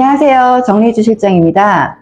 안녕하세요. 정리주 실장입니다.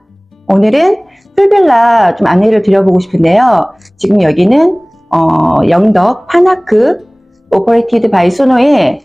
오늘은 풀빌라 좀 안내를 드려보고 싶은데요. 지금 여기는 어, 영덕 파나크 오퍼레이티드 바이 소노의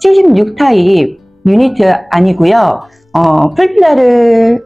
76타입 유니트 아니고요. 어, 풀빌라를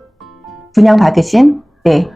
분양받으신 네,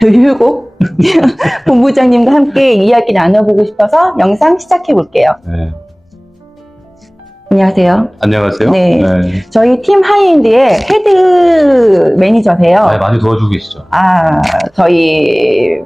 조효국 본부장님과 함께 이야기 나눠보고 싶어서 영상 시작해 볼게요. 네. 안녕하세요. 안녕하세요. 네. 네. 저희 팀 하이엔드의 헤드 매니저세요. 네, 많이 도와주고 계시죠. 아, 저희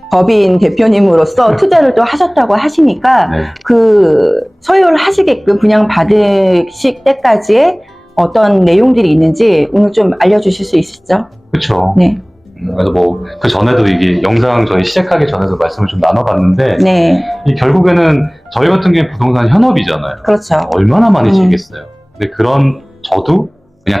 법인 대표님으로서 투자를 또 하셨다고 하시니까 네. 그 서열 하시게끔 분양 받으실 때까지의 어떤 내용들이 있는지 오늘 좀 알려주실 수 있으시죠? 그렇죠. 네. 그래서 뭐 그 전에도 이게 영상 저희 시작하기 전에도 말씀을 좀 나눠봤는데 네, 이 결국에는 저희 같은 경우 부동산 현업이잖아요. 그렇죠. 얼마나 많이 음. 지겠어요. 근데 그런 저도 그냥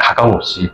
가감 없이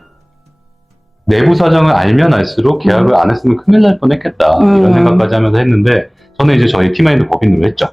내부 사정을 알면 알수록 계약을 안 했으면 큰일 날 뻔했겠다 음. 이런 생각까지 하면서 했는데 저는 이제 저희 팀마인드 법인으로 했죠.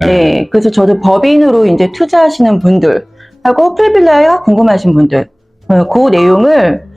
네, 그래서 저도 법인으로 이제 투자하시는 분들 하고 풀빌라가 궁금하신 분들 어, 그 내용을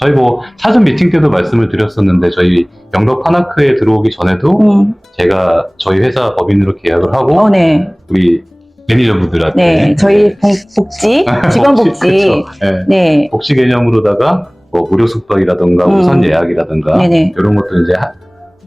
저희 뭐 사전 미팅 때도 말씀을 드렸었는데 저희 영덕 파나크에 들어오기 전에도 음, 제가 저희 회사 법인으로 계약을 하고 어, 네, 우리 매니저분들한테 네, 저희 복- 복지, 직원 복지, 그쵸. 네. 네, 복지 개념으로다가 뭐 무료 숙박이라든가 음. 우선 예약이라든가 네네. 이런 것도 이제 하,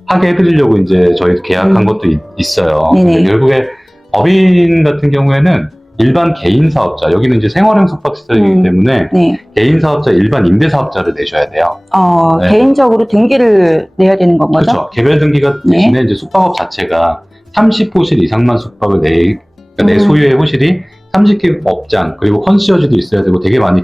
하게 해드리려고 이제 저희 계약한 음. 것도 있, 어요 네네. 결국에 법인 같은 경우에는 일반 개인 사업자 여기는 이제 생활형 숙박시설이기 음. 때문에 네. 개인 사업자 일반 임대 사업자를 내셔야 돼요. 어, 네. 개인적으로 등기를 내야 되는 건 거죠? 그렇죠. 개별 등기가 네. 대신에 이제 숙박업 자체가 30호실 이상만 숙박을 내, 그러니까 내 음. 소유의 호실이 30개 업장 그리고 컨시어지도 있어야 되고 되게 많이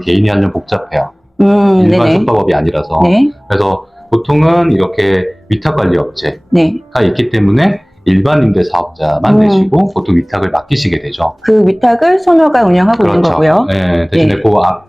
개인이 하려면 복잡해요. 음, 일반 네네. 숙박업이 아니라서. 네, 그래서 보통은 이렇게 위탁관리업체가 네. 있기 때문에 일반 임대 사업자만 음. 내시고 보통 위탁을 맡기시게 되죠. 그 위탁을 소노가 운영하고 있는 거고요. 네, 대신에 네. 그 앞,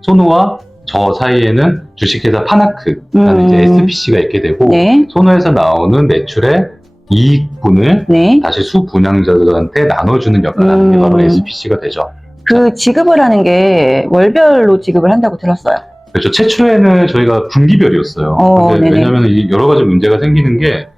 소노와 저 사이에는 주식회사 파나크라는 음. 이제 SPC가 있게 되고 네, 소노에서 나오는 매출의 이익분을 네. 다시 수분양자들한테 나눠주는 역할을 하는 게 음. 바로 SPC가 되죠. 그 지급을 하는 게 월별로 지급을 한다고 들었어요. 그렇죠. 최초에는 저희가 분기별이었어요. 어, 근데. 왜냐하면 이 여러 가지 문제가 생기는 게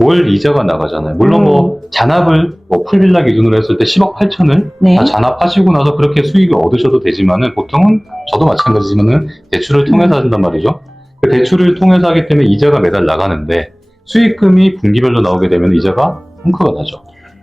월 이자가 나가잖아요. 물론 음. 뭐 잔압을 뭐 풀빌라 기준으로 했을 때 10억 8천을 네. 다 잔압하시고 나서 그렇게 수익을 얻으셔도 되지만은 보통은 저도 마찬가지지만은 대출을 통해서 음. 하신단 말이죠. 그 대출을 통해서 하기 때문에 이자가 매달 나가는데 수익금이 분기별로 나오게 되면 이자가 펑크가 나죠.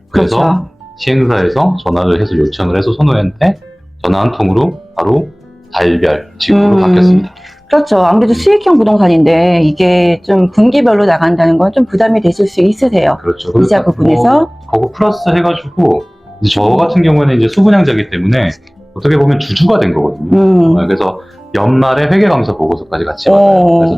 그래서 그렇죠. 시행사에서 전화를 해서 요청을 해서 선호한테 전화 한 통으로 바로 달별 지급으로 음. 바뀌었습니다. 그렇죠. 아무래도 수익형 부동산인데 이게 좀 분기별로 나간다는 건 좀 부담이 되실 수 있으세요. 그렇죠. 이자 그래서 부분에서 뭐 그거 플러스 해가지고 이제 저 같은 경우에는 이제 수분양자기 때문에 어떻게 보면 주주가 된 거거든요. 음, 어, 그래서 연말에 회계감사 보고서까지 같이 받아요. 어. 그래서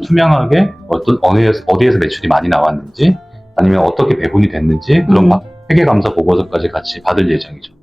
투명하게 어떤 어디에서, 어디에서 매출이 많이 나왔는지 아니면 어떻게 배분이 됐는지 그런 음. 바- 회계감사 보고서까지 같이 받을 예정이죠.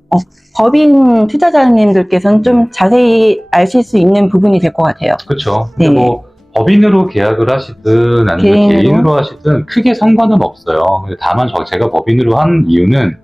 법인 투자자님들께서는 좀 자세히 아실 수 있는 부분이 될 것 같아요. 그렇죠. 네. 근데 뭐 법인으로 계약을 하시든 아니면 개인으로? 개인으로, 하시든 크게 상관은 없어요. 다만 저 제가 법인으로 한 이유는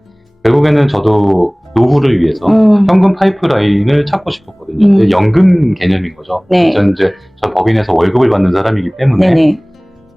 결국에는 저도 노후를 위해서 음, 현금 파이프라인을 찾고 싶었거든요. 음. 연금 개념인 거죠. 네. 저는 이제 저 법인에서 월급을 받는 사람이기 때문에 네네.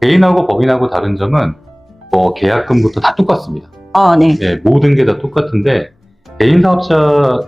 개인하고 법인하고 다른 점은 뭐 계약금부터 다 똑같습니다. 아, 네. 네, 모든 게 다 똑같은데 개인 사업자,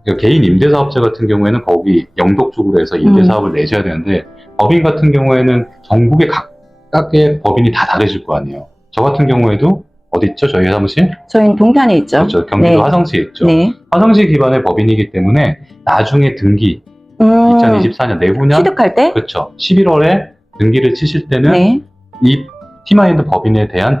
개인 임대 사업자 같은 경우에는 거기 영독 쪽으로 해서 임대 음. 사업을 내셔야 되는데 법인 같은 경우에는 전국의 각각의 법인이 다 다르실 거 아니에요. 저 같은 경우에도 어디 있죠? 저희 사무실? 저희는 동탄에 있죠. 그렇죠. 경기도 네. 화성시에 있죠. 네. 화성시 기반의 법인이기 때문에 나중에 등기 음, 2024년 내후년 취득할 때? 그렇죠. 11월에 등기를 치실 때는 네. 이 티마인드 법인에 대한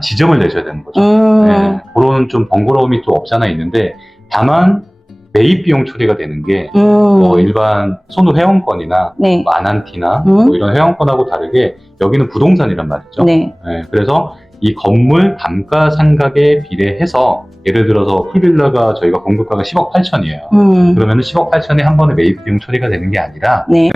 지정을 내셔야 되는 거죠. 음, 네, 그런 좀 번거로움이 또 없잖아 있는데 다만 매입 비용 처리가 되는 게 음, 뭐 일반 손우 회원권이나 네. 뭐 아난티나 음. 뭐 이런 회원권하고 다르게 여기는 부동산이란 말이죠. 네. 네, 그래서 이 건물 감가상각에 비례해서 예를 들어서 풀빌라가 저희가 공급가가 10억 8천이에요. 음, 그러면 10억 8천이 한 번에 매입 비용 처리가 되는 게 아니라 네.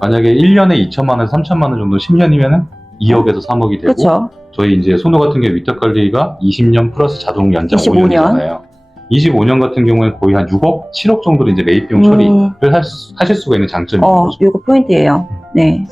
만약에 1년에 2천만 원, 3천만 원 정도 10년이면은 2억에서 3억이 되고 그렇죠. 저희 이제 소노 같은 경우 위탁 관리가 20년 플러스 자동 연장 25 년. 5년이잖아요. 25년 같은 경우에는 거의 한 6억, 7억 정도로 이제 매입 비용 음. 처리를 할 수- 하실 수가 있는 장점이 있는 어, 거죠. 요거 포인트예요. 네.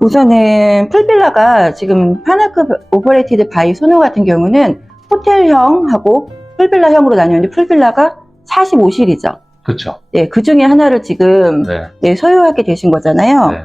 우선은 풀빌라가 지금 파나크 오퍼레이티드 바이 소노 같은 경우는 호텔형하고 풀빌라형으로 나뉘는데 풀빌라가 45실이죠. 그렇죠. 네, 그 중에 하나를 지금 네. 네, 소유하게 되신 거잖아요. 네.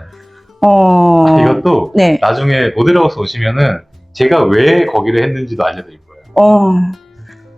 어, 이것도 네. 나중에 모델하우스 오시면은 제가 왜 거기를 했는지도 알려드릴 거예요. 어,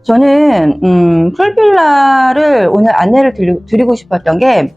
저는 음, 풀빌라를 오늘 안내를 드리, 드리 고 싶었던 게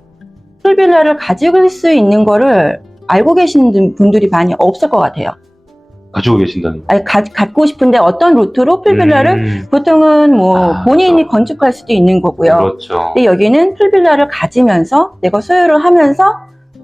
풀빌라를 가지고 수 있는 거를 알고 계시는 분들이 많이 없을 것 같아요. 가지고 계신다는. 아니, 가, 갖고 싶은데 어떤 루트로 풀빌라를 음, 보통은 뭐 아, 본인이 그렇죠. 건축할 수도 있는 거고요. 그렇죠. 근데 여기는 풀빌라를 가지면서 내가 소유를 하면서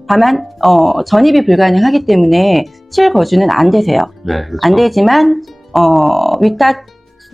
다만 어, 전입이 불가능하기 때문에 실거주는 안 되세요. 네, 그렇죠. 안 되지만 어, 위탁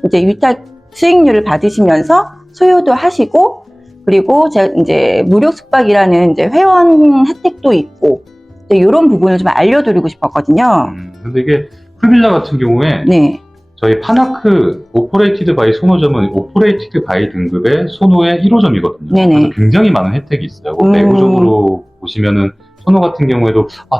이제 위탁 수익률을 받으시면서 소유도 하시고 그리고 제 이제 무료 숙박이라는 이제 회원 혜택도 있고 이런 부분을 좀 알려드리고 싶었거든요. 음, 근데 이게 풀빌라 같은 경우에 네, 저희 파나크 오퍼레이티드 바이 소노점은 오퍼레이티드 바이 등급의 소노의 1호점이거든요. 네네. 그래서 굉장히 많은 혜택이 있어요. 뭐 음. 내부적으로 보시면은 소노 같은 경우에도 아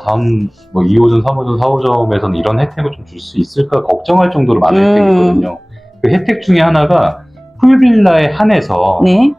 다음 뭐 2호점, 3호점, 4호점에서는 이런 혜택을 좀 줄 수 있을까 걱정할 정도로 많은 음. 혜택이 있거든요. 그 혜택 중에 하나가 풀빌라에 한해서 네,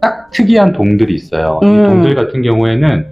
딱 특이한 동들이 있어요. 이 음. 동들 같은 경우에는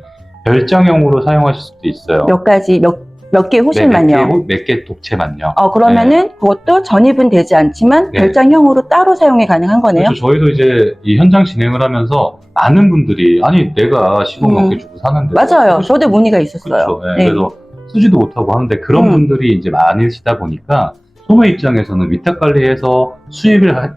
별장형으로 사용하실 수도 있어요. 몇 가지 몇 몇개 네, 호실만요. 몇 개 독채만요. 어 그러면은 그것도 전입은 되지 않지만 네. 별장형으로 따로 사용이 가능한 거네요. 그렇죠. 저희도 이제 이 현장 진행을 하면서 많은 분들이 아니 내가 10억 음. 넘게 주고 사는데 맞아요. 저도 문의가 있었어요. 그렇죠. 네, 네. 그래서 쓰지도 못하고 하는데 그런 음. 분들이 이제 많으시다 보니까 소노 입장에서는 위탁 관리해서 수익을 하-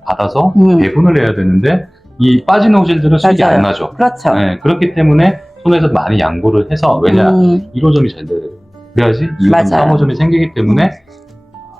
받아서 음. 배분을 해야 되는데 이 빠진 호실들은 수익이 맞아요. 안 나죠. 그렇죠. 네, 그렇기 때문에 손에서 많이 양보를 해서 왜냐 음, 1호점이 잘 돼야 돼요. 그래야지 2호점, 맞아요. 3호점이 생기기 때문에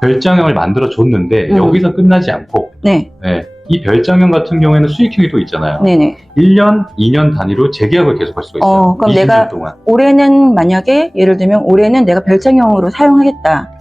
별장형을 만들어 줬는데 음. 여기서 끝나지 않고 네, 네, 이 별장형 같은 경우에는 수익형이 또 있잖아요. 네네. 1년, 2년 단위로 재계약을 계속할 수가 있어요. 어, 그럼 20년 내가- 동안. 올해는 만약에 예를 들면 올해는 내가 별장형으로 사용하겠다.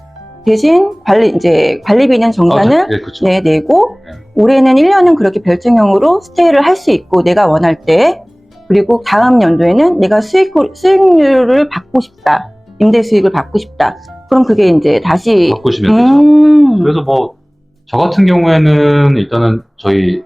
대신 관리 이제 관리비는 정산을 아, 네, 그렇죠. 네, 내고 네. 올해는 1년은 그렇게 별장형으로 스테이를 할 수 있고 내가 원할 때 그리고 다음 연도에는 내가 수익 수익률을 받고 싶다. 임대 수익을 받고 싶다. 그럼 그게 이제 다시 바꾸시면 되죠. 음, 그래서 뭐 저 같은 경우에는 일단은 저희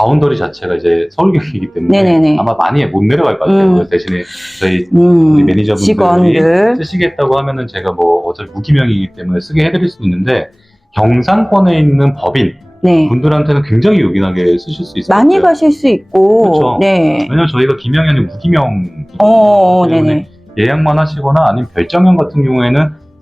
바운더리 자체가 이제 서울 경기이기 때문에 네네네. 아마 많이 못 내려갈 것 같아요. 음. 대신에 저희 음, 우리 매니저분들이 직원들 쓰시겠다고 하면은 제가 뭐 어차피 무기명이기 때문에 쓰게 해드릴 수 있는데 경상권에 있는 법인 네 분들한테는 굉장히 요긴하게 쓰실 수 있을 많이. 가실 수 있고 그렇죠. 네. 왜냐면 저희가 아니고 무기명 어, 네네. 예약만 하시거나 아니면 별장형 같은 경우에는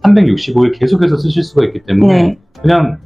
365일 계속해서 쓰실 수가 있기 때문에 네. 그냥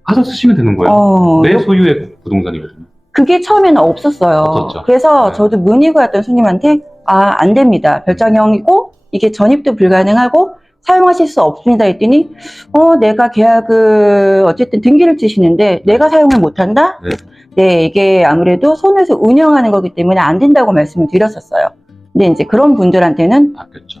가서 쓰시면 되는 거예요. 어, 내 소유의 부동산이거든요. 그게 처음에는 없었어요. 없었죠. 그래서 네. 저도 문의가 왔던 손님한테 아, 안 됩니다. 별장형이고 이게 전입도 불가능하고 사용하실 수 없습니다 했더니 어, 내가 계약을 어쨌든 등기를 치시는데 내가 사용을 못 한다? 네. 네, 이게 아무래도 손에서 운영하는 거기 때문에 안 된다고 말씀을 드렸었어요. 근데 이제 그런 분들한테는 바뀌었죠.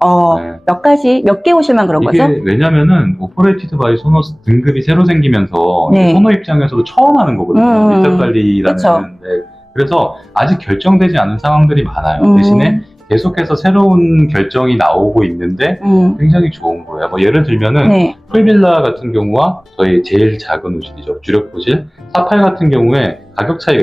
어, 네. 몇 가지 몇 개 오실만 그런 이게 거죠? 왜냐면은 오퍼레이티드 바이 소노 등급이 새로 생기면서 네. 소노 입장에서도 처음 하는 거거든요. 음, 위탁 관리라는 그쵸. 데 그래서 아직 결정되지 않은 상황들이 많아요. 음. 대신에 계속해서 새로운 결정이 나오고 있는데 음, 굉장히 좋은 거예요. 뭐 예를 들면은 네, 풀빌라 같은 경우와 저희 제일 작은 호실이죠. 주력 호실. 48 같은 경우에 가격 차이가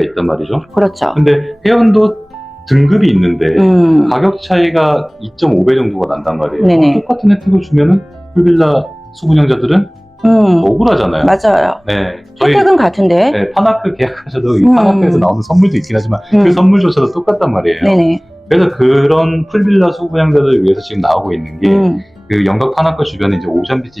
있단 말이죠. 그렇죠. 근데 회원도 등급이 있는데 음, 가격 차이가 2.5배 정도가 난단 말이에요. 네네. 똑같은 혜택을 주면은 풀빌라 수분양자들은 음, 억울하잖아요. 맞아요. 네. 저희 혜택은 같은데. 네, 파나크 계약하셔도 이 음. 파나크에서 나오는 선물도 있긴 하지만 음. 그 선물조차도 똑같단 말이에요. 네네. 그래서 그런 풀빌라 수분양자들을 위해서 지금 나오고 있는 게 음, 그 영덕 파나크 주변에 이제 오션비치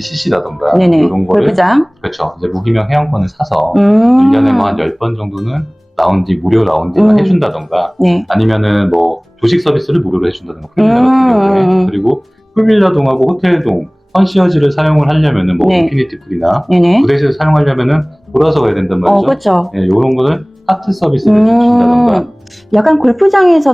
CC라던가 네네. 이런 거를 골프장. 그렇죠. 이제 무기명 회원권을 사서 음. 1년에 뭐한 10번 정도는 라운지 무료 라운지를 음. 해준다던가 네. 아니면은 뭐 조식 서비스를 무료로 해준다던가 풀빌라 음. 같은 경우에 그리고 풀빌라동하고 호텔동 컨시어지를 사용을 하려면은 뭐 네. 인피니티 풀이나 네네. 부대시를 사용하려면은 돌아서 가야 된단 어, 말이죠. 그렇죠. 네, 이런 거를 카트 서비스를 해준다던가 음, 약간 골프장에서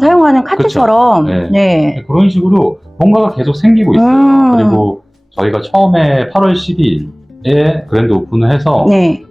사용하는 카트처럼. 네. 네. 네, 그런 식으로 뭔가가 계속 생기고 있어요. 음. 그리고 저희가 처음에 8월 12일에 그랜드 오픈을 해서 네.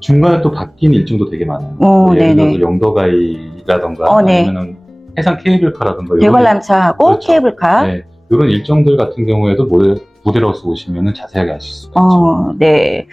중간에 또 바뀐 일정도 되게 많아요. 어, 뭐 예를 네네. 들어서 영도가이라던가 어, 네. 아니면은 해상 케이블카라던가 이런 대관람차하고 그렇죠. 케이블카. 네, 이런 일정들 같은 경우에도 모델, 모델하우스 오시면 자세하게 아실 수가 있죠. 어, 네.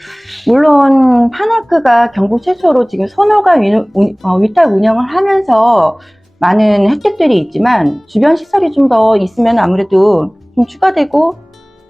물론 파나크가 경북 최초로 지금 선호가 위, 운- 어, 위탁 운영을 하면서 많은 혜택들이 있지만 주변 시설이 좀 더 있으면 아무래도 좀 추가되고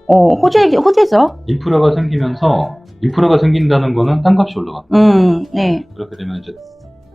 어, 호재 호재죠. 인프라가 생기면서 인프라가 생긴다는 거는 땅값이 올라갑니다. 음, 네. 그렇게 되면 이제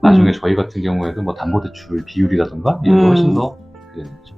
나중에 음. 저희 같은 경우에도 뭐 담보대출 비율이라던가 이런 게 음. 훨씬 더 그게 되죠.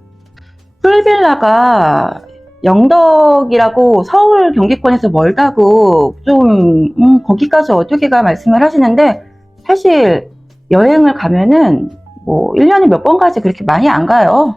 풀빌라가 영덕이라고 서울 경기권에서 멀다고 좀 음, 거기까지 어떻게가 말씀을 하시는데 사실 여행을 가면은 뭐 1년에 몇 번까지 그렇게 많이 안 가요.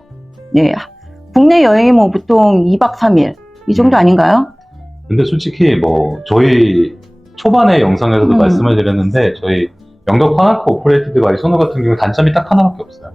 네. 국내 여행이 뭐 보통 2박 3일 이 정도 아닌가요? 근데 솔직히 뭐 저희 초반에 영상에서도 음. 말씀을 드렸는데 저희 영덕 화나코 오퍼레이티드 바이 소노 같은 경우 단점이 딱 하나밖에 없어요.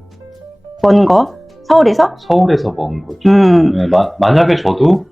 먼 거? 서울에서? 서울에서 먼 거죠. 음. 네, 마- 만약에 저도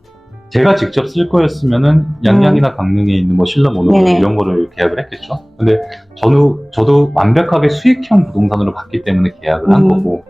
제가 직접 쓸 거였으면은 양양이나 강릉에 있는 뭐 신라 모노 음. 네네. 이런 거를 계약을 했겠죠. 근데 저도 저도 완벽하게 수익형 부동산으로 봤기 때문에 계약을 한 음. 거고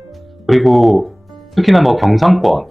그리고 특히나 뭐 경상권,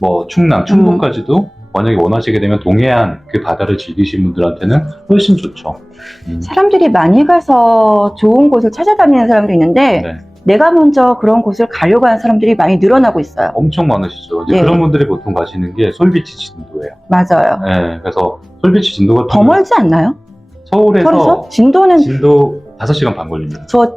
뭐 충남, 충북까지도 만약에 원하시게 되면 동해안 그 바다를 즐기신 분들한테는 훨씬 좋죠. 음, 사람들이 많이 가서 좋은 곳을 찾아다니는 사람도 있는데 네. 내가 먼저 그런 곳을 가려고 하는 사람들이 많이 늘어나고 있어요. 엄청 많으시죠. 이제 네. 그런 분들이 보통 가시는 게 솔비치 진도예요. 맞아요. 네, 그래서 솔비치 진도 같은 더 멀지 않나요? 서울에서 서울에서? 진도는 진도 5시간 반 걸립니다. 저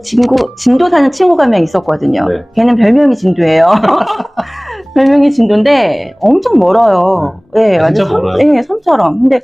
진구, 진도 사는 친구가 한 명 있었거든요. 네. 걔는 별명이 진도예요. 별명이 진도인데 엄청 멀어요. 네, 아, 완전 진짜 멀어요? 섬, 네, 섬처럼. 근데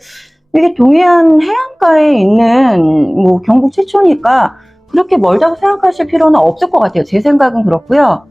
이게 동해안 해안가에 있는 뭐 경북 최초니까 그렇게 멀다고 생각하실 필요는 없을 것 같아요. 제 생각은 그렇고요.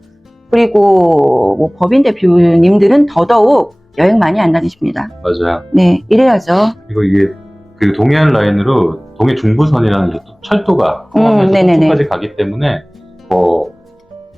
그리고 뭐 법인 대표님들은 더더욱 여행 많이 안 다니십니다. 맞아요. 네, 이래야죠. 그리고 이게 그 동해안 라인으로 동해 중부선이라는 철도가 음, 포함해서 네네네. 속초까지 가기 때문에 뭐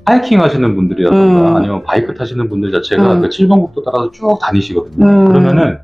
하이킹 하시는 분들이라던가 음. 아니면 바이크 타시는 분들 자체가 음. 그 7번 국도 따라서 쭉 다니시거든요. 음. 그러면은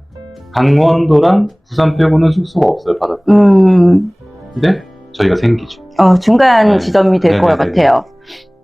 강원도랑 부산 빼고는 숙소가 없어요 바다. 음, 근데 저희가 생기죠. 어, 중간 네. 지점이 될 것. 같아요.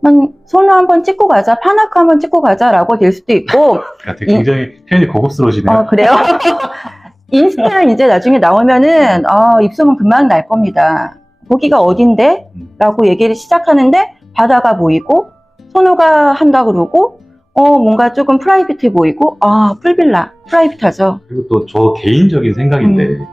한 손을 한번 찍고 가자, 파나카 한번 찍고 가자라고 될 수도 있고, 굉장히 표현이 고급스러우시네요. 어, 그래요? 인스타 이제 나중에 나오면은, 아, 입소문 금방 날 겁니다. 거기가 어딘데? 음. 라고 얘기를 시작하는데, 바다가 보이고, 선호가 한다 그러고, 어, 뭔가 조금 프라이빗해 보이고, 아, 풀빌라, 프라이빗하죠. 그리고 또 저 개인적인 생각인데 음.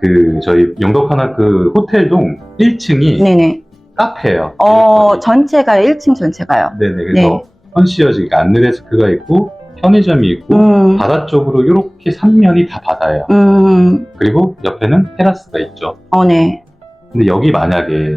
그 저희 영덕 하나 그 호텔동 1층이 네네. 카페예요. 어, 전체가요, 1층 전체가요. 네네. 그래서 네. 컨시어지, 그러니까 안내데스크가 있고 편의점이 있고 음, 바다 쪽으로 이렇게 삼면이 다 바다예요. 음, 그리고 옆에는 테라스가 있죠. 어, 네. 근데 여기 만약에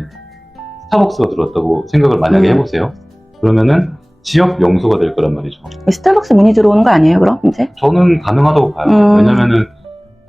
스타벅스가 들어왔다고 생각을 만약에 음. 해보세요. 그러면은 지역 명소가 될 거란 말이죠. 스타벅스 문이 들어오는 거 아니에요, 그럼, 이제? 저는 가능하다고 봐요. 음. 왜냐면은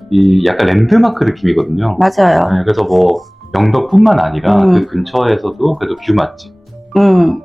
이 약간 랜드마크 느낌이거든요. 맞아요. 네, 그래서 뭐 영덕뿐만 아니라 음. 그 근처에서도 그래도 뷰 맛집. 음,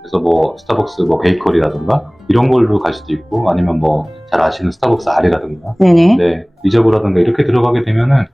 그래서 뭐 스타벅스 뭐 베이커리라든가 이런 걸로 갈 수도 있고 아니면 뭐 잘 아시는 스타벅스 아래라든가 네네. 네 리저브라든가 이렇게 들어가게 되면은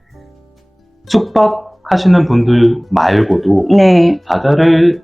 숙박 하시는 분들 말고도 네. 바다를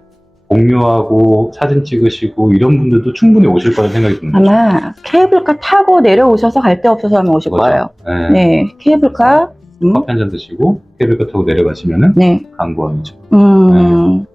공유하고 사진 찍으시고 이런 분들도 충분히 오실 거라는 생각이 듭니다. 아마 케이블카 타고 내려오셔서 갈 데 없어서 아마 오실 그렇죠. 거예요. 네. 네. 케이블카. 음, 커피 한 잔 드시고 케이블카 타고 내려가시면은 네. 관광이죠. 음,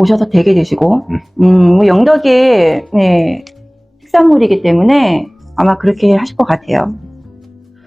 오셔서 대게 드시고. 음. 음, 뭐 영덕이, 네. 특산물이기 때문에 아마 그렇게 하실 것 같아요.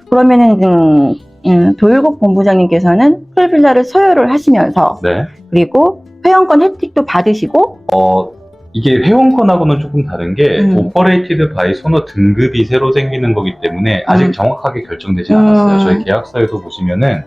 그러면은, 음, 음, 도율국 본부장님께서는 풀빌라를 소유를 하시면서, 네. 그리고 회원권 혜택도 받으시고, 어, 이게 회원권하고는 조금 다른 게 음. 오퍼레이티드 바이 소너 등급이 새로 생기는 거기 때문에 아직 음. 정확하게 결정되지 않았어요. 음. 저희 계약서에도 보시면은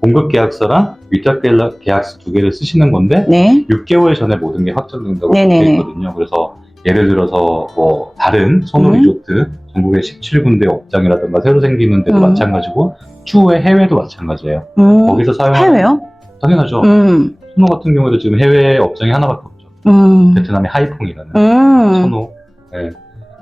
공급 계약서랑 위탁 계약- 계약서 두 개를 쓰시는 건데 네. 6개월 전에 모든 게 확정된다고. 되어 있거든요. 그래서 예를 들어서 뭐 다른 소노 음. 리조트 전국에 17군데 업장이라든가 새로 생기는 데도 음. 마찬가지고 추후에 해외도 마찬가지예요. 음, 거기서 사용 해외요? 당연하죠. 음, 소노 같은 경우에도 지금 해외 업장이 하나밖에 없죠. 음, 베트남의 하이퐁이라는 음, 선호. 네.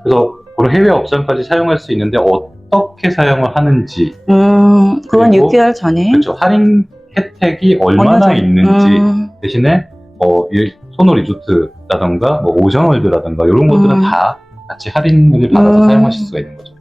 그래서 그런 해외 업장까지 사용할 수 있는데 어 떻게 사용을 하는지 음, 그건 그리고 6개월 전에. 그렇죠 할인 혜택이 얼마나 있는지 음, 대신에 어, 이 소노 리조트라던가 뭐 오션월드라던가 이런 것들은 음. 다 같이 할인을 받아서 음. 사용하실 수가 있는 거죠.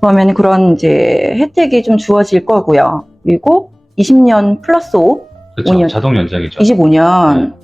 그러면 그런 이제 혜택이 좀 주어질 거고요. 그리고 20년 플러스 5, 그렇죠. 5년. 자동 연장이죠. 25년.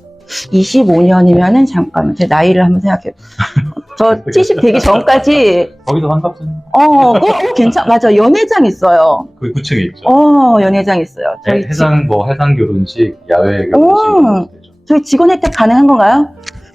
25년이면은 잠깐만 제 나이를 한번 생각해. 저 70 되기 전까지 거기도 환갑선 어, 어, 어, 괜찮 맞아 연회장 있어요. 그 9층에 있죠. 어 연회장 있어요. 저희 네, 해상 뭐 해상 결혼식, 야외 결혼식 것도 되죠. 저희 직원 혜택 가능한 건가요?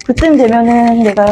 그쯤 되면은 내가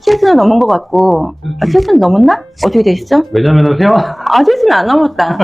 70은 넘은 것 같고 아, 70은 넘었나? 어떻게 되시죠? 왜냐면은 회원 아 70은 안 넘었다.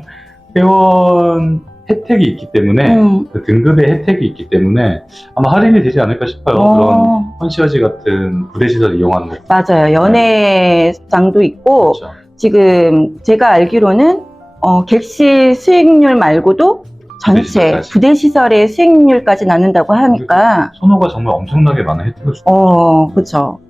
회원 혜택이 있기 때문에 음. 그 등급의 혜택이 있기 때문에 아마 할인이 되지 않을까 싶어요. 그런 어, 컨시어지 같은 부대시설 이용하는 거. 맞아요. 연회장도 있고 그렇죠. 지금 제가 알기로는 어, 객실 수익률 말고도 전체 부대시설까지. 부대 시설의 수익률까지 나눈다고 하니까 소노가 정말 엄청나게 많은 혜택을 주고 어 그렇죠.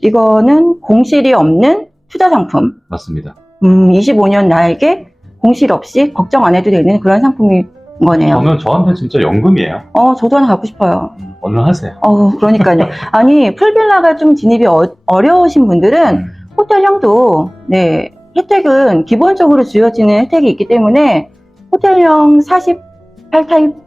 이거는 공실이 없는 투자 상품. 맞습니다. 음, 25년 나에게 공실 없이 걱정 안 해도 되는 그런 상품인 거네요. 저는 저한테 진짜 연금이에요. 어, 저도 하나 갖고 싶어요. 얼른 하세요. 어, 그러니까요. 아니, 풀빌라가 좀 진입이 어, 어려우신 분들은 음. 호텔형도, 네, 혜택은 기본적으로 주어지는 혜택이 있기 때문에 호텔형 48타입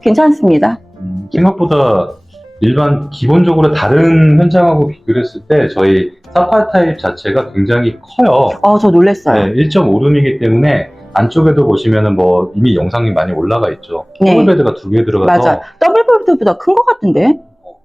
괜찮습니다. 음, 생각보다 일반 기본적으로 다른 현장하고 비교를 했을 때 저희 사파 타입 자체가 굉장히 커요. 어, 저 놀랬어요. 네, 1.5룸이기 때문에 안쪽에도 보시면은 뭐 이미 영상이 많이 올라가 있죠. 네. 더블 베드가 두 개 들어가서 맞아. 더블 베드보다 큰 것 같은데?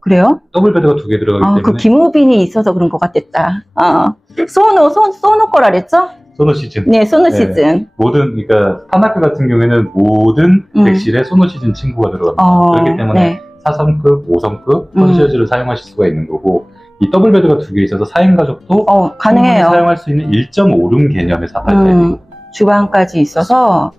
그래요? 더블 베드가 두 개 들어가기 아, 그 때문에 김우빈이 있어서 그런 것 같았다. 어. 소노, 소, 소노 거라 그랬죠? 소노 시즌 네, 소노 네. 시즌. 모든 그러니까 파나크 같은 경우에는 모든 음. 객실에 소노 시즌 친구가 들어갑니다. 어, 그렇기 때문에 네. 4성급, 5성급 음. 컨시어지를 사용하실 수가 있는 거고 이 더블 베드가 두 개 있어서 4인 가족도 어, 가능해요. 사용할 수 있는 1.5룸 개념의 사파 타입. 음, 주방까지 있어서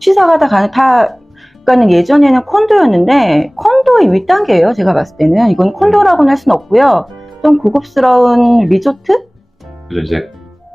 취사가 다 가는 다 그러니까는 예전에는 콘도였는데 콘도의 윗단계예요. 제가 봤을 때는 이건 콘도라고는 할 수는 없고요. 좀 고급스러운 리조트? 그래서 이제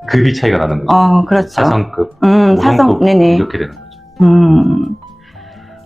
급이 차이가 나는 거죠. 어, 그렇죠. 4성급, 음, 5성급 사성, 네네. 이렇게 되는 거죠. 음,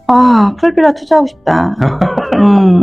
아, 풀빌라 투자하고 싶다. 음.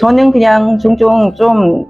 저는 그냥 종종 좀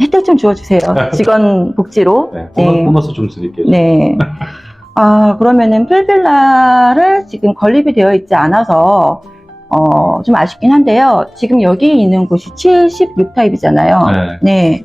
혜택 좀 주어주세요. 직원 복지로. 네, 네. 보너스 좀 드릴게요. 네. 아, 그러면은 풀빌라를 지금 건립이 되어 있지 않아서, 어, 좀 아쉽긴 한데요. 지금 여기 있는 곳이 76타입이잖아요. 네. 네.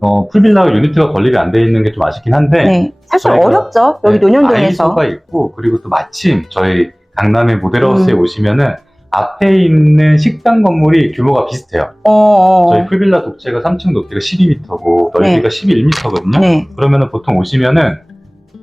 어, 풀빌라 유니트가 건립이 안 돼 있는 게 좀 아쉽긴 한데 네. 사실 저희가- 어렵죠. 여기 네, 논현동에서. 아이소가 있고 그리고 또 마침 저희 강남의 모델하우스에 음. 오시면은 앞에 있는 식당 건물이 규모가 비슷해요. 어, 어. 저희 풀빌라 독채가 3층 높이가 12m고 넓이가 11m거든요. 네. 그러면은 보통 오시면은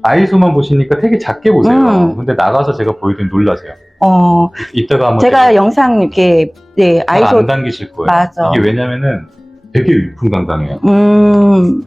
아이소만 보시니까 되게 작게 보세요. 음. 근데 나가서 제가 보여드리면 놀라세요. 어, 이따가 한번 제가 영상 이렇게, 네, 잘 아이소, 안 당기실 거예요. 맞아. 이게 왜냐면은 되게 위풍당당해요. 음,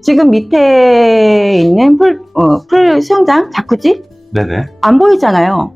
지금 밑에 있는 풀, 어, 풀 수영장, 자쿠지? 네네. 안 보이잖아요.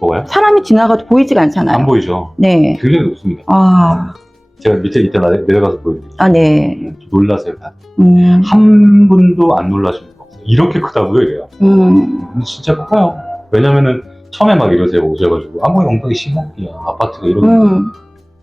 뭐가요? 사람이 지나가도 보이지가 않잖아요. 안 보이죠? 네. 굉장히 높습니다. 아, 제가 밑에 이따 나- 내려가서 보여드릴게요. 아, 네. 놀라세요. 다. 음, 한 분도 안 없어요. 이렇게 크다고요, 이래요. 음, 근데 진짜 커요. 왜냐면은 처음에 막 이러세요, 오셔가지고. 아, 뭐 엉덩이 10억이야. 아파트가 이런 거. 음,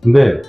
근데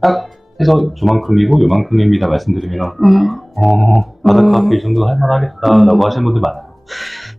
딱 해서 저만큼이고 요만큼입니다 말씀드리면 음. 어, 바닷가 음. 앞에 이 정도 할만하겠다 음. 라고 하시는 분들 많아요.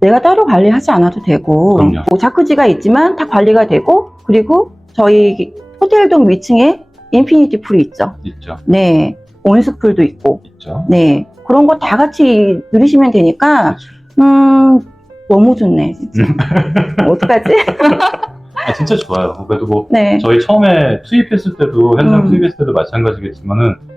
내가 따로 관리하지 않아도 되고, 그럼요. 뭐 자쿠지가 있지만 다 관리가 되고, 그리고 저희 호텔동 위층에 인피니티 풀이 있죠. 있죠. 네. 온수풀도 있고, 있죠. 네. 그런 거 다 같이 누리시면 되니까, 그렇죠. 음, 너무 좋네, 진짜. 어떡하지? 아, 진짜 좋아요. 그래도 뭐 네. 저희 처음에 투입했을 때도 현장 음. 투입했을 때도 마찬가지겠지만은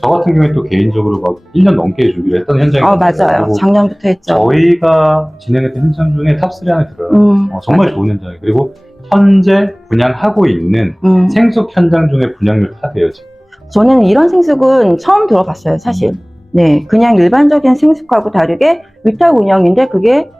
저 같은 경우에 또 개인적으로 막 1년 넘게 준비를 했던 현장이 아, 맞아요. 작년부터 했죠. 저희가 진행했던 현장 중에 탑3 안에 들어요. 음, 어, 정말 좋은 현장이에요. 그리고 현재 분양하고 있는 음. 생숙 현장 중에 분양률 탑이에요. 지금. 저는 이런 생숙은 처음 들어봤어요, 사실. 네, 그냥 일반적인 생숙하고 다르게 위탁 운영인데 그게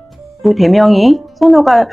두 대명이 소노가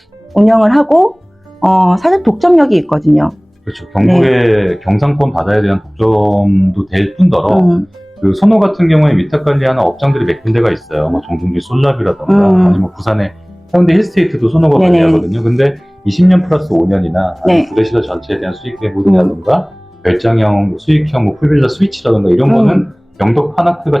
운영을 하고 어, 사실 독점력이 있거든요. 그렇죠. 경북의 경상권 바다에 대한 독점도 될 뿐더러 네. 음, 그 소노 같은 경우에 위탁 관리하는 업장들이 몇 군데가 있어요. 뭐 정동진 솔라비라던가 음. 아니면 부산의 해운대 힐스테이트도 소노가 네네. 관리하거든요. 근데 20년 플러스 5년이나 네. 부대시설 전체에 대한 수익 대부분이라든가 별장형, 수익형, 뭐 풀빌라 스위치라든가 이런 음. 거는 영덕 파나크가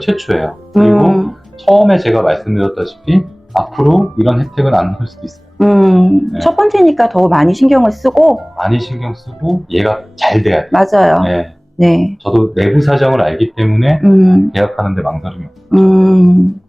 최초예요. 그리고 음, 처음에 제가 말씀드렸다시피 앞으로 이런 혜택은 안할 수도 있어요. 음, 네. 첫 번째니까 더 많이 신경을 쓰고, 많이 신경 쓰고 얘가 잘 돼야 돼. 맞아요. 네. 네. 저도 내부 사정을 알기 때문에 음, 계약하는데 망설임이 없어요. 음,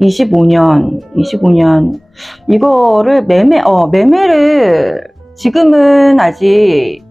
25년, 25년. 이거를 매매, 어, 매매를 지금은 아직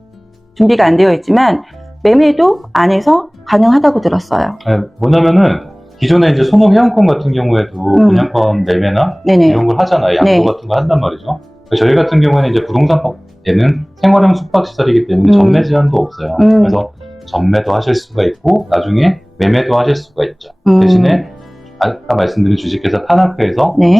준비가 안 되어 있지만, 매매도 안에서 가능하다고 들었어요. 네, 뭐냐면은 기존에 이제 소노 회원권 같은 경우에도 음. 분양권 매매나 네네. 이런 걸 하잖아요. 양도 네. 같은 거 한단 말이죠. 저희 같은 경우에는 이제 부동산법에는 생활형 숙박시설이기 때문에 음. 전매 제한도 없어요. 음. 그래서 전매도 하실 수가 있고 나중에 매매도 하실 수가 있죠. 음, 대신에 아까 말씀드린 주식회사 파나크에서 네.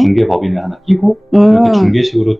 중개법인을 하나 끼고 음, 이렇게 중개식으로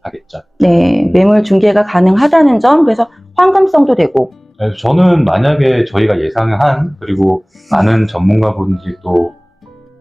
하겠죠. 네, 매물 중개가 가능하다는 점, 그래서 황금성도 되고, 그래서 저는 만약에 저희가 예상한 그리고 많은 전문가분들이 또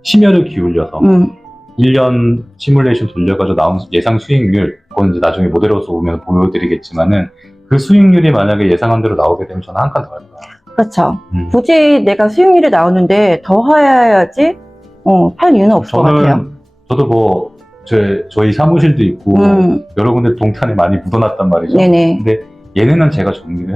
심혈을 기울여서 음, 1년 시뮬레이션 돌려가지고 나온 예상 수익률, 그건 이제 나중에 모델로서 보면 보여드리겠지만은 그 수익률이 만약에 예상한 대로 나오게 되면 저는 한 칸 더 할 거예요. 그렇죠. 음. 굳이 내가 수익률이 나오는데 더 해야지, 어, 팔 이유는 없을 것 같아요. 저는 저도 뭐 제, 저희 사무실도 있고 음, 여러 군데 동탄에 많이 묻어놨단 말이죠. 네네. 근데 얘네는 제가 정리를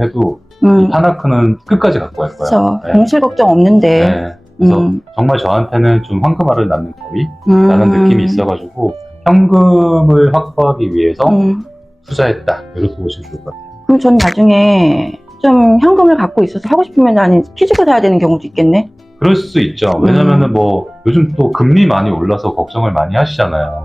해도 음, 이 파나크는 끝까지 갖고 갈 거예요. 그렇죠. 네. 공실 걱정 없는데. 네. 그래서 음, 정말 저한테는 좀 황금알을 낳는 거리 음, 라는 느낌이 있어가지고 현금을 확보하기 위해서 음, 투자했다 이렇게 보시면 좋을 것 같아요. 그럼 전 나중에 좀 현금을 갖고 있어서 하고 싶으면 나는 퀴즈가 사야 되는 경우도 있겠네. 그럴 수 있죠. 음. 왜냐면은 뭐 요즘 또 금리 많이 올라서 걱정을 많이 하시잖아요.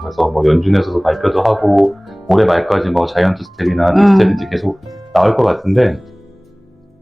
그래서 뭐 연준에서도 발표도 하고 올해 말까지 뭐 자이언트 스텝이나 음. 빅스텝인지 계속 나올 것 같은데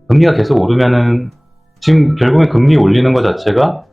금리가 계속 오르면은 지금 결국에 금리 올리는 것 자체가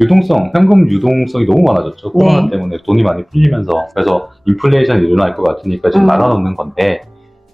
유동성, 현금 유동성이 너무 많아졌죠. 코로나 네. 때문에 돈이 많이 풀리면서 그래서 인플레이션이 일어날 것 같으니까 지금 음. 말아놓는 건데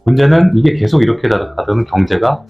문제는 이게 계속 이렇게 가면 경제가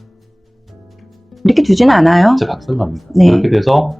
이렇게 두지는 않아요. 진짜 박살납니다. 네. 그렇게 돼서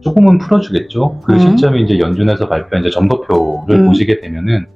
조금은 풀어주겠죠. 그 음. 시점이 이제 연준에서 발표한 이제 점도표를 음. 보시게 되면은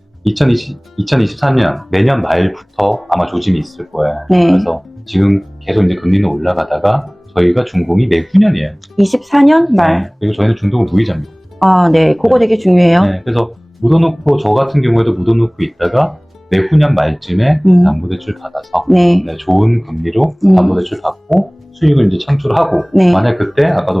2020, 2023년 내년 말부터 아마 조짐이 있을 거예요. 네. 그래서 지금 계속 이제 금리는 올라가다가 저희가 준공이 내후년이에요. 24년 말. 네. 그리고 저희는 중동은 무이자입니다. 아, 네. 그거 되게 중요해요. 네. 그래서 묻어놓고 저 같은 경우에도 묻어놓고 있다가 내후년 말쯤에 음. 담보대출 받아서 네. 네, 좋은 금리로 음. 담보대출 받고 수익을 이제 창출하고 네. 만약 그때 아까도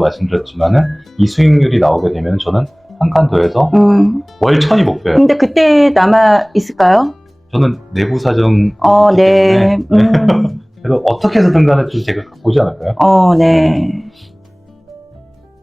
말씀드렸지만은 이 수익률이 나오게 되면 저는 한 칸 더 해서 음. 월 천이 목표예요. 근데 그때 남아 있을까요? 저는 내부 사정 어, 네. 때문에 네. 음. 그래서 어떻게 해서든 간에 좀 제가 갖고 오지 않을까요? 어, 네.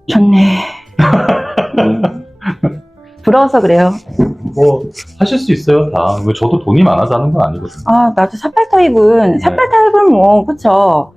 좋네. 음. 부러워서 그래요. 뭐 하실 수 있어요 다. 뭐 저도 돈이 많아서 하는 건 아니거든요. 아, 나도 사팔 타입은, 네. 사팔 타입은 뭐, 그쵸.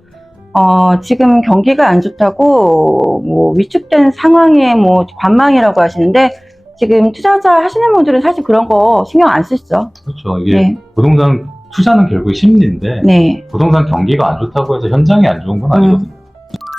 어, 지금 경기가 안 좋다고, 뭐, 위축된 상황에 뭐, 관망이라고 하시는데, 지금 투자자 하시는 분들은 사실 그런 거 신경 안 쓰시죠. 그렇죠. 이게 네. 부동산 투자는 결국 심리인데 네. 부동산 경기가 안 좋다고 해서 현장이 안 좋은 건 아니거든요.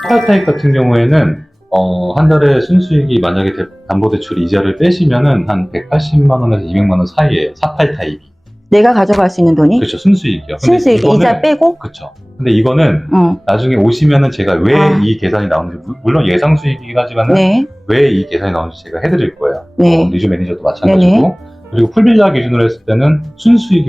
사팔 타입 같은 경우에는 어, 한 달에 순수익이 만약에 대- 담보대출 이자를 빼시면은 한 180만 원에서 200만 원 사이에요. 사팔 타입이. 내가 가져갈 수 있는 돈이? 그렇죠. 순수익이요. 근데 순수익 이거는- 이자 빼고? 그렇죠. 근데 이거는 응. 나중에 오시면은 제가 왜 아. 이 계산이 나오는지 물- 물론 예상 수익이긴 하지만은 네. 왜 이 계산이 나오는지 제가 해드릴 거예요. 네. 어, 리주 매니저도 마찬가지고 그리고 풀빌라 기준으로 했을 때는 순수익이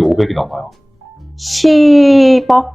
500이 넘어요. 10억?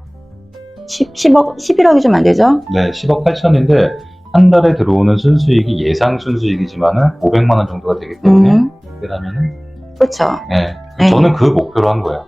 10, 10억, 11억이 좀 안 되죠? 네, 10억 8천인데 한 달에 들어오는 순수익이 예상 순수익이지만은 500만 원 정도가 되기 때문에 음. 그러면은 그렇죠. 네, 네. 저는 그 목표로 한 거예요.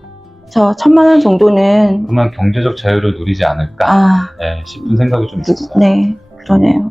저 천만 원 정도는, 그러면 경제적 자유를 누리지 않을까 아, 네, 싶은 생각이 좀 있었어요. 네. 그러네요.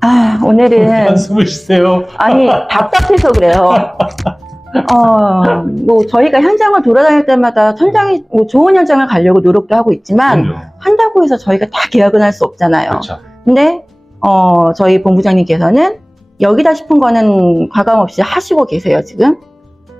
아, 오늘은. 한숨을 쉬세요. 아니 답답해서 그래요. 어, 뭐 저희가 현장을 돌아다닐 때마다 현장이 뭐 좋은 현장을 가려고 노력도 하고 있지만 그럼요. 한다고 해서 저희가 다 계약은 할 수 없잖아요. 그렇죠. 근데 어, 저희 본부장님께서는 여기다 싶은 거는 과감 없이 하시고 계세요 지금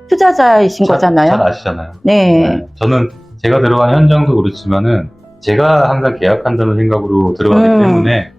투자자이신 잘- 거잖아요. 잘 아시잖아요. 네. 네, 저는 제가 들어간 현장도 그렇지만은 제가 항상 계약한다는 생각으로 들어가기 음. 때문에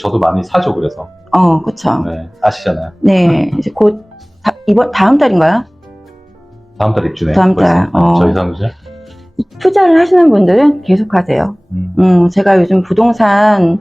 저도 많이 사죠 그래서 어, 그렇죠. 네, 아시잖아요. 네, 이제 곧 다, 이번 다음 달인가요? 다음 달 입주네. 다음 달, 벌써. 어. 저희 사무실. 투자를 하시는 분들은 계속 하세요. 음. 음, 제가 요즘 부동산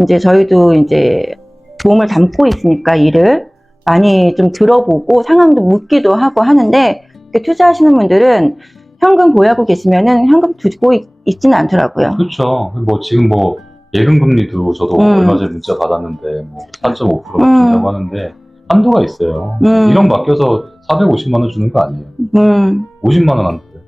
이제 저희도 이제 도움을 담고 있으니까 일을 많이 좀 들어보고 상황도 묻기도 하고 하는데 투자하시는 분들은 현금 보유하고 계시면은 현금 두고 있, 있지는 않더라고요. 그렇죠. 뭐 지금 뭐 예금 금리도 저도 음. 얼마 전에 문자 받았는데 뭐 4.5%가 음. 준다고 하는데 한도가 있어요. 음. 1억 맡겨서 450만 원 주는 거 아니에요. 음, 50만 원 안 돼요.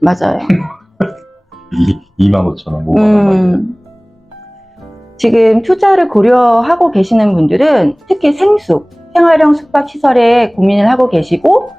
맞아요. 2, 2만 5천 원, 5만 원. 음, 지금 투자를 고려하고 계시는 분들은 특히 생숙, 생활형 숙박시설에 고민을 하고 계시고,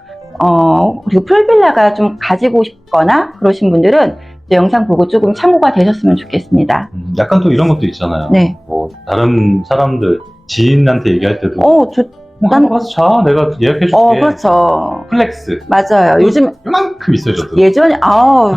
어, 그리고 풀빌라가 좀 가지고 싶거나 그러신 분들은 이 영상 보고 조금 참고가 되셨으면 좋겠습니다. 음, 약간 또 이런 것도 있잖아요. 네. 뭐 다른 사람들 지인한테 얘기할 때도 어, 좋, 뭐 난- 한번 가서 자 내가 예약해 줄게. 어, 그렇죠. 플렉스 맞아요. 요즘 요만큼 있어요 저도. 예전에, 아우,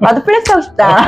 나도 플렉스 하고 싶다.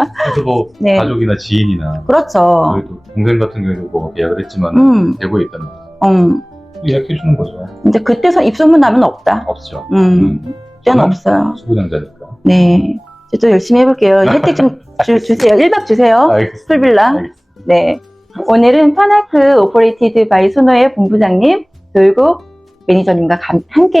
그래서 뭐 네. 가족이나 지인이나 그렇죠. 동생 같은 경우에도 뭐 예약을 했지만 음, 대구에 있다는 음. 예약해 주는 거죠. 이제 그때서 입소문 나면 없다. 없죠. 음, 그때는 없어요. 수분양자니까. 네. 이제 또 열심히 해볼게요. 혜택 좀 주, 주세요. 1박 주세요. 알겠습니다. 풀빌라. 알겠습니다. 네. 오늘은 파나크 오퍼레이티드 바이 소노의 본부장님, 돌고 매니저님과 감- 함께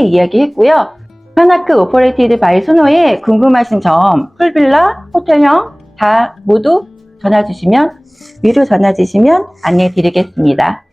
이야기했고요. 파나크 오퍼레이티드 바이 소노에 궁금하신 점, 풀빌라, 호텔형 다 모두 전화 주시면, 위로 전화 주시면 안내 드리겠습니다.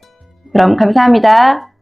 그럼 감사합니다.